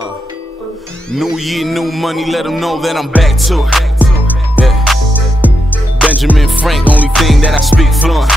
Uh. New year, new money, let them know that I'm back to it. Yeah. Benjamin Frank, only thing that I speak fluent.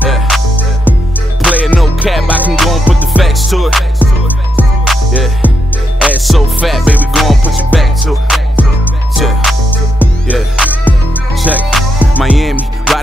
Yeah. Player no cap, I can go and put the facts to it. Yeah. Ass so fat, baby, go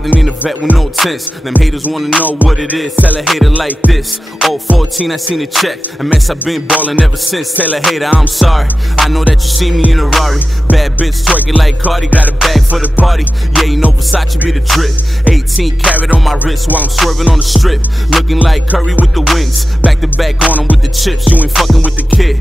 riding in the Vette with no tents. Them haters wanna know what it is. Tell a hater like this. Oh, 14, I seen a check. A mess I've been ballin' ever since. Tell a hater I'm sorry. I know that you see me in a Rari. Bad bitch twerking like Cardi. Got a bag for the party. Yeah, you know Versace be the drip. 18 carat on my wrist while I'm swerving on the strip. Looking like Curry with the wings. Back to back on them with the chips. You ain't fucking with the kid.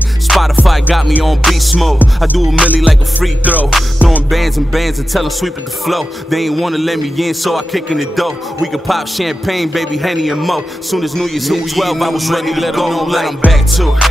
Got me on beast mode. I do a milli like a free throw. Throwing bands and bands until I'm sweeping the flow. They ain't wanna let me in, so I kick in the door. We can pop champagne, baby, Henny and Mo. Soon as New Year's hit 12, I was ready to let go. Know that I'm back to it.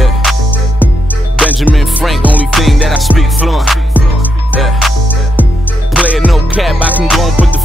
Yeah. Benjamin Frank, only thing that I speak fluent. Yeah. Player no cap, I can go and put the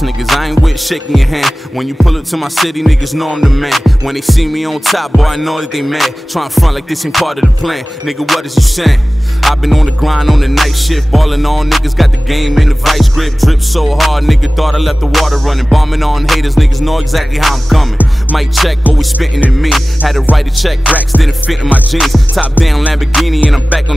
Niggas, I ain't with shaking your hand. When you pull up to my city, niggas know I'm the man. When they see me on top, boy, I know that they mad. Tryin' front like this ain't part of the plan. Nigga, what is you saying? I've been on the grind on the night shift, ballin' on niggas, got the game in the vice grip. Drip so hard, nigga thought I left the water running. Bombing on haters, niggas know exactly how I'm coming. Mic check, always spittin' in me. Had to write a check, racks didn't fit in my jeans. Top down Lamborghini, and I'm back on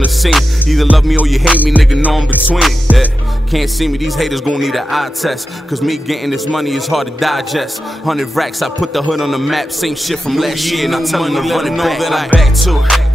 the scene. Either love me or you hate me, nigga, know I'm between. Yeah, can't see me, these haters gon' need an eye test. Cause me getting this money is hard to digest. Hundred racks, I put the hood on the map. Same shit from last year, and I tell them to run it back. That I'm back to it.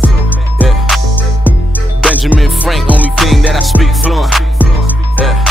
Yeah. Benjamin Frank, only thing that I speak fluent. Yeah.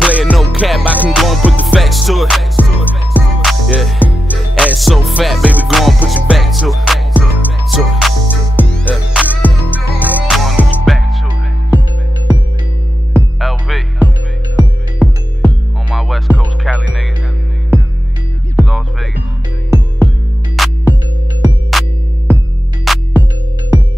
Player no cap, I can go and put the facts to it.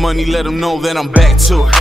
money, let them know that I'm back to it.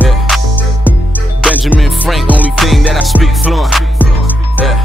Yeah. Benjamin Frank, only thing that I speak fluent. Yeah.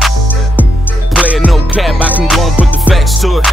Player no cap, I can go and put the facts to it.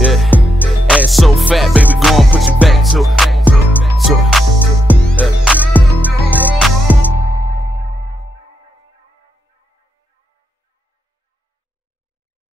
Yeah.